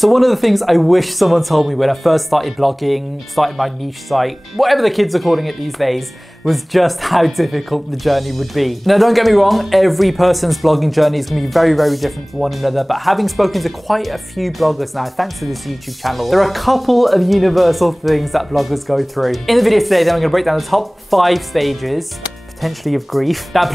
So one of the things I wish someone told me when I first started blogging, started my niche site, whatever the kids are calling it these days, was just how difficult the journey would be. Now don't get me wrong, every person's blogging journey is gonna be very, very different from one another, but having spoken to quite a few bloggers now, thanks to this YouTube channel, there are a couple of universal things that bloggers go through. In the video today, then I'm gonna break down the top five stages potentially of grief that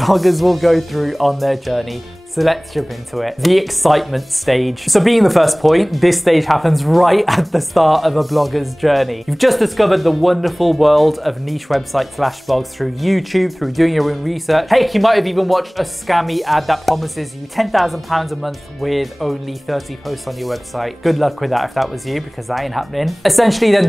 bloggers will go through on their journey so let's jump into it. The excitement stage. So being the first point, this stage happens right at the start of a blogger's journey. You've just discovered the wonderful world of niche websites slash blogs through YouTube, through doing your own research. Heck, you might have even watched a scammy ad that promises you £10,000 a month with only 30 posts on your website. Good luck with that if that was you, because that ain't happening. Essentially then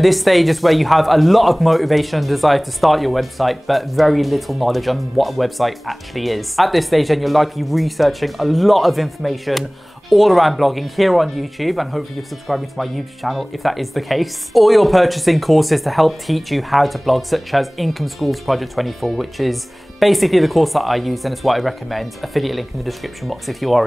this stage is where you have a lot of motivation and desire to start your website, but very little knowledge on what a website actually is. At this stage then you're likely researching a lot of information all around blogging here on YouTube and hopefully you're subscribing to my YouTube channel if that is the case. Or you're purchasing courses to help teach you how to blog such as Income Schools Project 24 which is basically the course that I use and it's what I recommend. Affiliate link in the description box if you are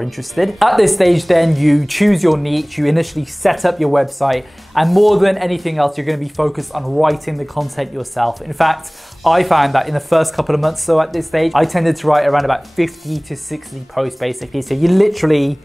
interested. At this stage then you choose your niche, you initially set up your website and more than anything else you're going to be focused on writing the content yourself. In fact, I found that in the first couple of months so at this stage I tended to write around about 50 to 60 posts basically. So you literally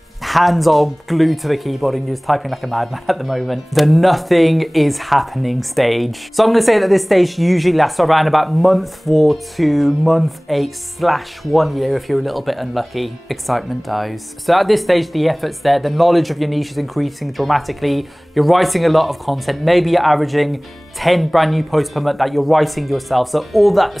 hands are glued to the keyboard and just typing like a madman at the moment. The nothing is happening stage. So I'm gonna say that this stage usually lasts around about month four to month eight slash one year if you're a little bit unlucky. Excitement dies. So at this stage, the effort's there, the knowledge of your niche is increasing dramatically. You're writing a lot of content. Maybe you're averaging 10 brand new posts per month that you're writing yourself. So all that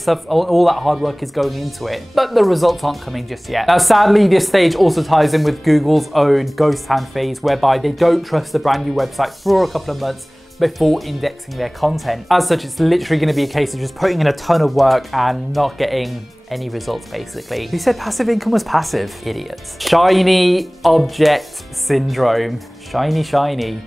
stuff, all that hard work is going into it, but the results aren't coming just yet. Now, sadly, this stage also ties in with Google's own ghost town phase, whereby they don't trust the brand new website for a couple of months before indexing their content. As such, it's literally gonna be a case of just putting in a ton of work and not getting any results basically. Who said passive income was passive? Idiots. Shiny object syndrome. Shiny, shiny.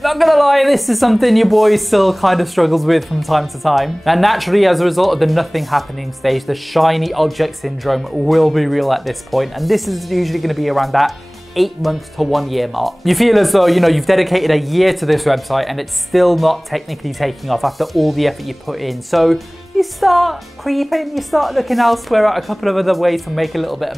Not gonna lie, this is something your boy still kind of struggles with from time to time. And naturally, as a result of the nothing happening stage, the shiny object syndrome will be real at this point. And this is usually gonna be around that eight months to one year mark. You feel as though, you know, you've dedicated a year to this website and it's still not technically taking off after all the effort you put in. So you start creeping, you start looking elsewhere at a couple of other ways to make a little bit of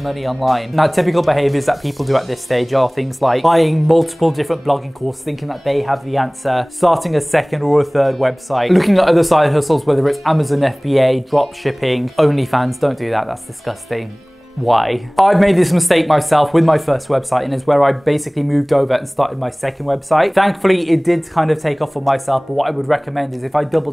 money online. Now, typical behaviors that people do at this stage are things like buying multiple different blogging courses, thinking that they have the answer, starting a second or a third website, looking at other side hustles, whether it's Amazon FBA, drop shipping, OnlyFans, don't do that, that's disgusting why. I've made this mistake myself with my first website and is where I basically moved over and started my second website. Thankfully, it did kind of take off for myself, but what I would recommend is if I double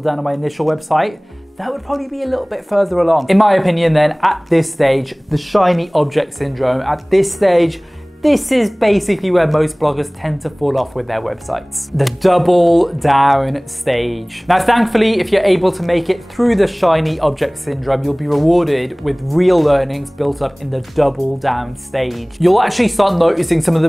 down on my initial website, that would probably be a little bit further along. In my opinion then, at this stage, the shiny object syndrome, at this stage, this is basically where most bloggers tend to fall off with their websites. The double down stage. Now, thankfully, if you're able to make it through the shiny object syndrome, you'll be rewarded with real learnings built up in the double down stage. You'll actually start noticing some of the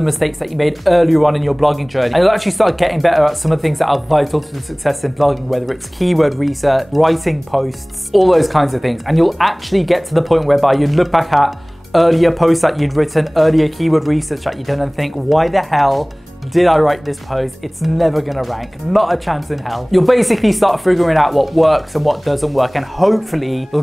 mistakes that you made earlier on in your blogging journey. And you'll actually start getting better at some of the things that are vital to the success in blogging, whether it's keyword research, writing posts, all those kinds of things. And you'll actually get to the point whereby you look back at earlier posts that you'd written, earlier keyword research that you'd done and think, why the hell did I write this post? It's never gonna rank, not a chance in hell. You'll basically start figuring out what works and what doesn't work and hopefully you'll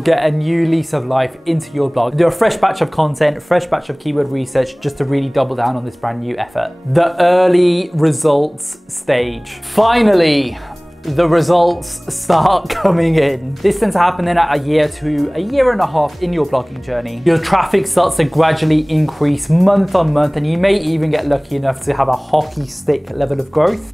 get a new lease of life into your blog. Do a fresh batch of content, fresh batch of keyword research just to really double down on this brand new effort. The early results stage. Finally, the results start coming in. This tends to happen then at a year to a year and a half in your blogging journey. Your traffic starts to gradually increase month on month and you may even get lucky enough to have a hockey stick level of growth.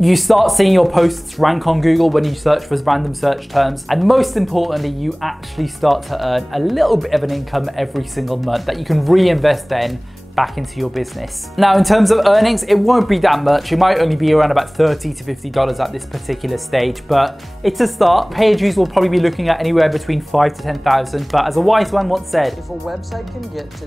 You start seeing your posts rank on Google when you search for random search terms and most importantly you actually start to earn a little bit of an income every single month that you can reinvest then back into your business. Now, in terms of earnings, it won't be that much. It might only be around about 30 to $50 at this particular stage, but it's a start. Page views will probably be looking at anywhere between five to 10,000, but as a wise man once said, if a website can get to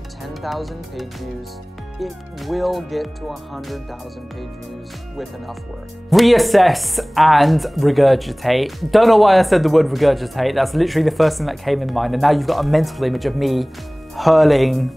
10,000 page views, it will get to 100,000 page views with enough work. Reassess and regurgitate. Don't know why I said the word regurgitate. That's literally the first thing that came in mind. And now you've got a mental image of me hurling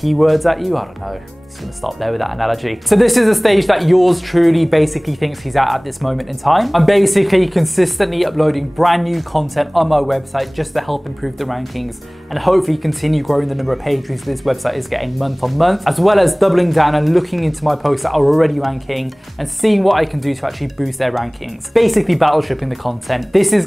keywords at you. I don't know. Just gonna stop there with that analogy. So this is a stage that yours truly basically thinks he's at at this moment in time. I'm basically consistently uploading brand new content on my website just to help improve the rankings and hopefully continue growing the number of page views this website is getting month on month, as well as doubling down and looking into my posts that are already ranking and seeing what I can do to actually boost their rankings. Basically battleshipping the content. This is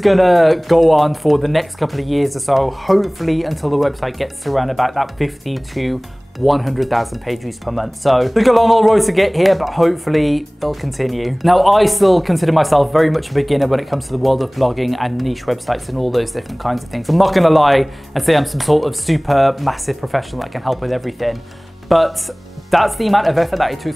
gonna go on for the next couple of years or so, hopefully until the website gets to around about that 50 to 100,000 page views per month. So took a long old road to get here, but hopefully they'll continue. Now, I still consider myself very much a beginner when it comes to the world of blogging and niche websites and all those different kinds of things. I'm not gonna lie and say I'm some sort of super massive professional that can help with everything, but that's the amount of effort that it took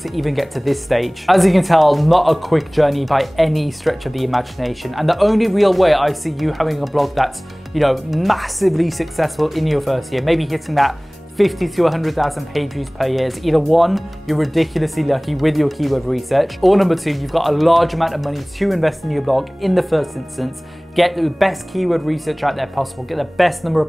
to even get to this stage. As you can tell, not a quick journey by any stretch of the imagination. And the only real way I see you having a blog that's, you know, massively successful in your first year, maybe hitting that 50 to 100,000 page views per year is either one, you're ridiculously lucky with your keyword research, or number two, you've got a large amount of money to invest in your blog in the first instance, get the best keyword research out there possible, get the best number of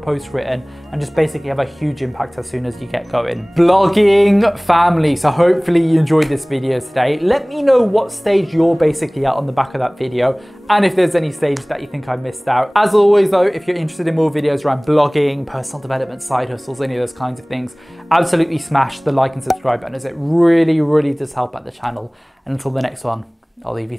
posts written, and just basically have a huge impact as soon as you get going. Blogging family. So hopefully you enjoyed this video today. Let me know what stage you're basically at on the back of that video, and if there's any stage that you think I missed out. As always though, if you're interested in more videos around blogging, personal development, side hustles, any of those kinds of things, absolutely smash the like and subscribe button as it really, really does help out the channel. And until the next one, I'll leave you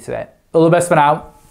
to it. All the best for now.